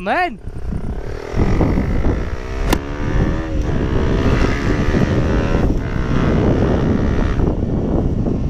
on then.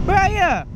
Where are you?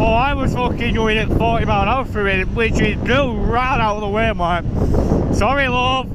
Oh, I was fucking going at 40 mile an hour through it, which is drilled right out of the way, mate. Sorry, love.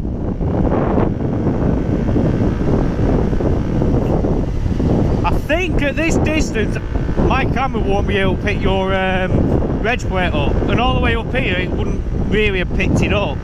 I think at this distance, my camera won't be able to pick your um, reg plate up, and all the way up here, it wouldn't really have picked it up.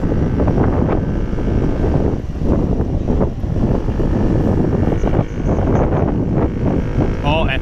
Forty.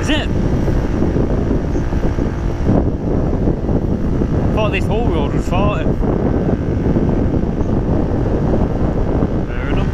Is it? I thought this whole road was 40. Fair enough.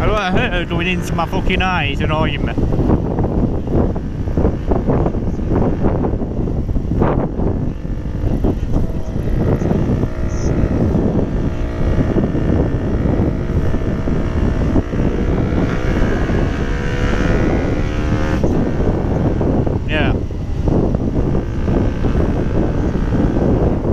I don't hurt her going into my fucking eyes annoying me.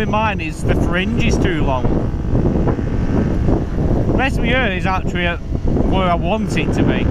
With mine is the fringe is too long. The Rest of here is actually where I want it to be.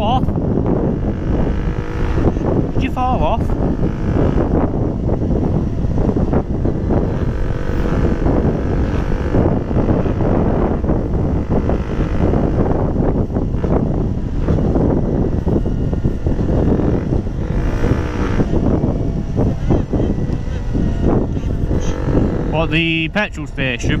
The petrol station?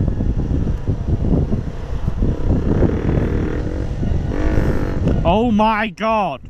Oh my god!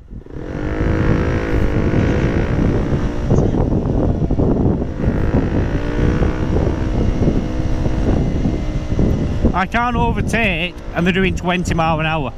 I can't overtake and they're doing 20 mile an hour.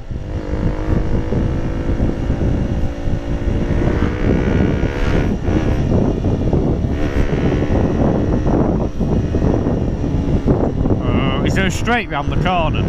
Straight round the corner?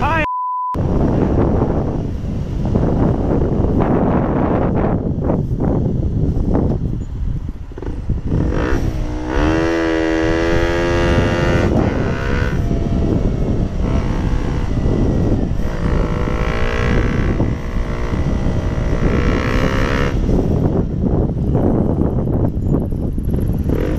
Hi.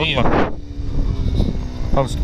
Here. I was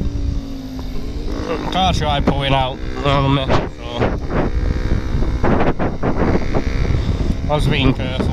try pulling out on me, so I was being careful.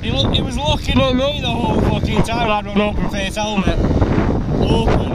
He, look, he was looking at me the whole fucking time. I had an open face helmet. Open.